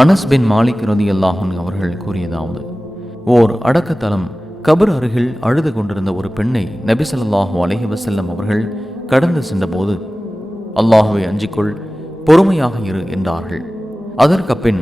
அனஸ் பின் மாலிக் ரதி அல்லாஹன் அவர்கள் கூறியதாவது ஓர் அடக்கத்தலம் கபர் அருகில் அழுது கொண்டிருந்த ஒரு பெண்ணை நபிசல்லாஹு அலஹி வசல்லம் அவர்கள் கடந்து சென்றபோது அல்லாஹுவை அஞ்சிக்கொள் பொறுமையாக இரு என்றார்கள். அதற்கு பின்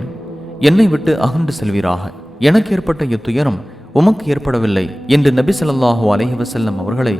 என்னை விட்டு அகன்று செல்வீராக எனக்கு ஏற்பட்ட இத்துயரம் உமக்கு ஏற்படவில்லை என்று நபி சொல்லாஹு அலஹி வசல்லம் அவர்களை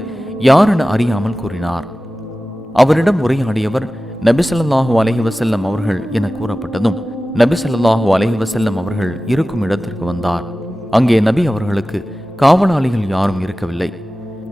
யாரென அறியாமல் கூறினார். அவரிடம் உரையாடியவர் நபி சொல்லாஹு அலஹி வசல்லம் அவர்கள் என கூறப்பட்டதும் நபி ஸல்லல்லாஹு அலைஹி அவர்கள் இருக்கும் இடத்திற்கு வந்தார். அங்கே நபி அவர்களுக்கு காவலாளிகள் யாரும் இருக்கவில்லை.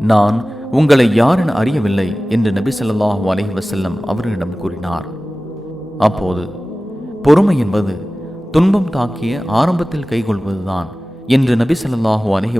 நான் உங்களை யாரென அறியவில்லை என்று நபி ஸல்லல்லாஹு அலைஹி வஸல்லம் அவர்களிடம் கூறினார். அப்போது பொறுமை என்பது துன்பம் தாக்கிய ஆரம்பத்தில் கைகொள்வதுதான் என்று நபி ஸல்லல்லாஹு அலைஹி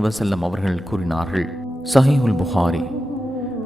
அவர்கள் கூறினார்கள். சஹீஹுல் புகாரி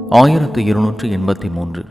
ஆயிரத்து இருநூற்று எண்பத்தி மூன்று.